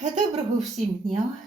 Доброго всім дня,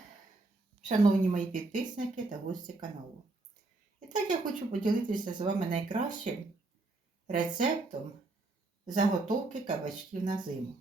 шановні мої підписники та гості каналу. І так я хочу поділитися з вами найкращим рецептом заготовки кабачків на зиму.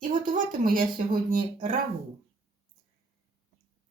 І готуватиму я сьогодні рагу.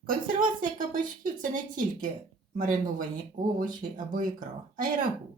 Консервація кабачків це не тільки мариновані овочі або ікра, а й рагу,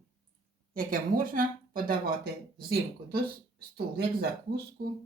яке можна подавати взимку до столу як закуску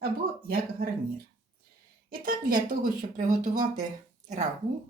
або як гарнір. І так, для того, щоб приготувати рагу,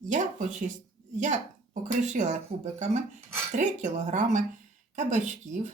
я, почист... я покришила кубиками 3 кг кабачків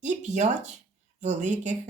і 5 великих,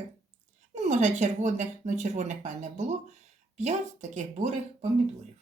ну, може, червоних, ну червоних в мене не було, 5 таких бурих помідорів.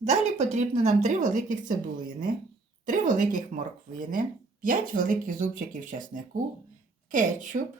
Далі потрібно нам 3 великих цибулини, 3 великих морквини, 5 великих зубчиків чеснику, кетчуп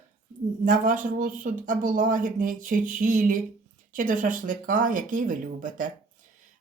на ваш розсуд або лагідний чи чілі чи до шашлика, який ви любите.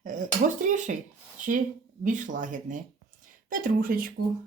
Е, Гостріший чи більш лагідний. Петрушечку,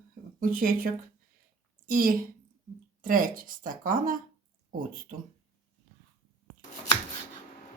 пучечок і треть стакана оцту.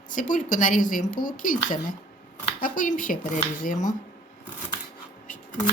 Цибульку нарізуємо полукільцями, а потім ще перерізуємо,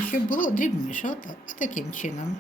щоб було дрібніше, отак, таким чином.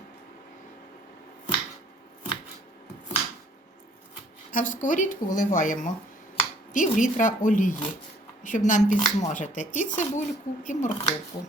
А в сковорідку вливаємо пів літра олії, щоб нам підсмажити і цибульку, і морковку.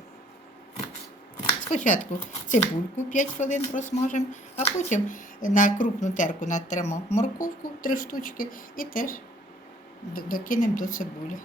Спочатку цибульку 5 хвилин просмажимо, а потім на крупну терку натремо морковку 3 штучки і теж докинемо до цибулі.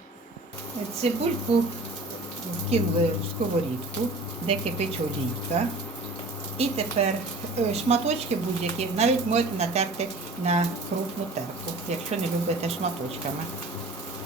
Цибульку вкинули в сковорідку, де кипить олійка. І тепер е, шматочки будь-які, навіть можете натерти на крупну терку, якщо не любите шматочками.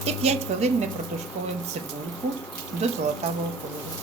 І 5 хвилин ми протушковуємо цибульку до золотавого кольору.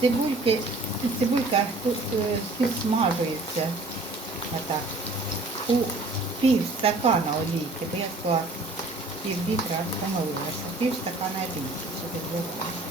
Цибульки, цибулька тут е, підсмажується отак, у пів стакана олійки, бо я склад пів літра помилилася, пів стакана олійки сюди вливаю.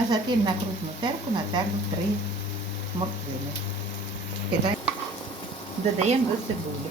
А затим на крупну терку натерну три морквини. Кидай. Додаємо до цибулі.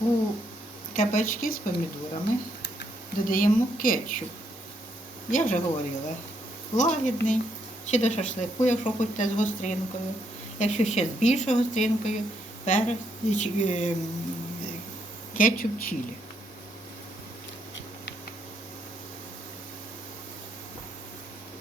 У кабачки з помідорами додаємо кетчуп. Я вже говорила, лагідний, чи до шашлику, якщо хочете з гостринкою. Якщо ще з більшою гостринкою, перець, е, кетчуп чилі.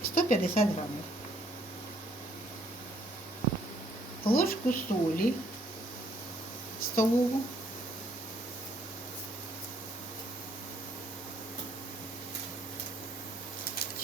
Сто п'ятдесят грамів. Ложку солі столову.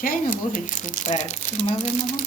Чайну ложечку перцю меленого.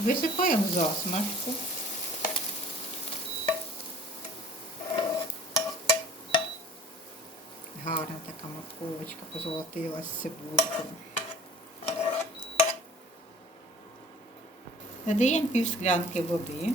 Висипаємо засмажку. Гарна така морковочка позолотилась з цибулькою. Додаємо пів склянки води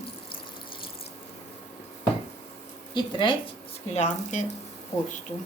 і треть склянки оцту.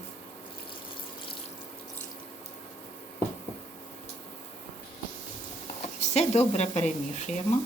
Все добре перемішуємо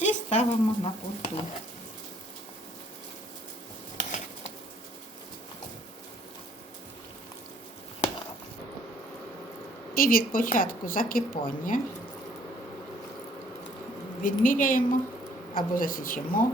і ставимо на плиту. І від початку закипання відміряємо або засічемо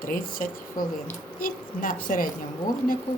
30 хвилин. І на середньому вогнику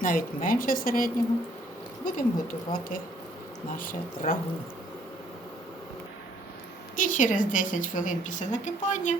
навіть менше середнього, будемо готувати наше рагу. І через 10 хвилин після закипання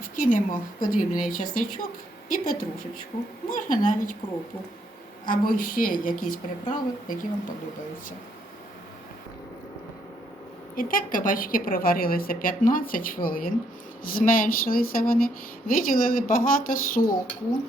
вкинемо подрібний чесничок і петрушечку, можна навіть кропу, або ще якісь приправи, які вам подобаються. І так кабачки проварилися 15 хвилин, зменшилися вони, виділили багато соку.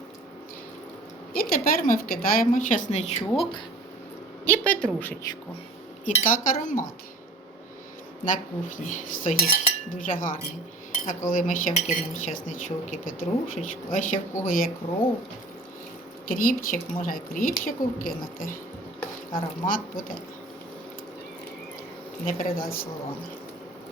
І тепер ми вкидаємо часничок і петрушечку. І так аромат на кухні стоїть дуже гарний. А коли ми ще вкинемо часничок і петрушечку, а ще в кого є кров, кріпчик, можна і кріпчику вкинути, аромат буде не передати словами.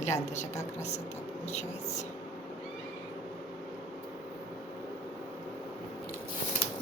Гляньте, яка красота виходить.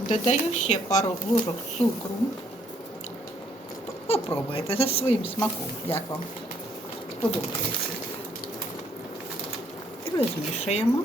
Додаю ще пару ложок цукру. Попробуйте за своїм смаком, як вам подобається. І розмішуємо.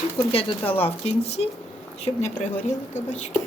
Цукор я додала в кінці, щоб не пригоріли кабачки.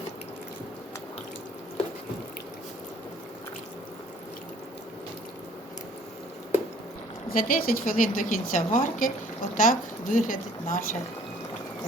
За 10 хвилин до кінця варки отак виглядить наше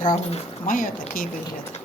рагу. Має такий вигляд.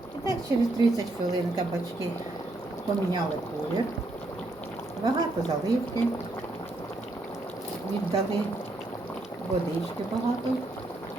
І так через 30 хвилин кабачки поміняли колір. Багато заливки. Віддали водички багато.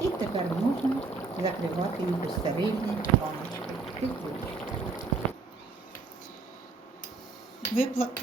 І тепер можна закривати їх у стерильні баночки. Під.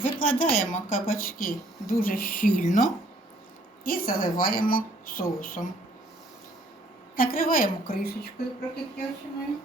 Викладаємо кабачки дуже щільно і заливаємо соусом. Накриваємо кришечкою прокип'яченою.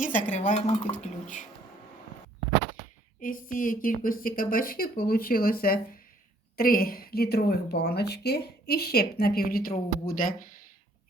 І закриваємо під ключ. Із цієї кількості кабачків вийшло 3 літрових баночки і ще на півлітрову буде,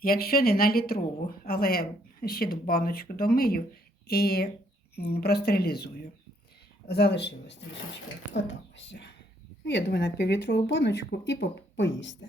якщо не на літрову, але ще баночку домию і простерилізую. Залишилось трішечки. Отак ось. Ну, Я думаю, на півлітрову баночку і поїсти.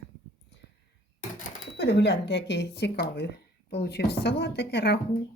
Тепер гляньте, який цікавий получився салат, таке рагу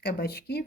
кабачків.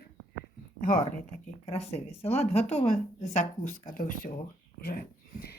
Гарний такий красивий салат. Готова закуска до всього вже.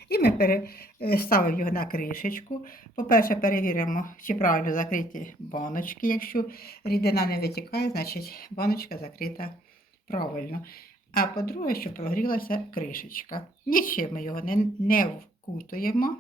І ми пере- е, його на кришечку. По-перше, перевіримо, чи правильно закриті баночки. Якщо рідина не витікає, значить баночка закрита правильно. А по-друге, щоб прогрілася кришечка. Нічим ми його не, не вкутуємо.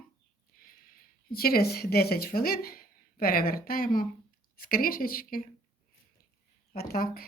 Через 10 хвилин перевертаємо з кришечки. Отак.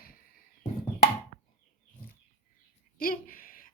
І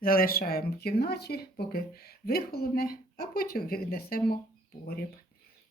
залишаємо в кімнаті, поки вихолоне, а потім віднесемо поріб.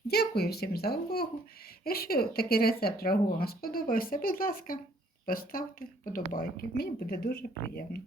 Дякую всім за увагу. Якщо такий рецепт рагу вам сподобався, будь ласка, поставте вподобайки. Мені буде дуже приємно.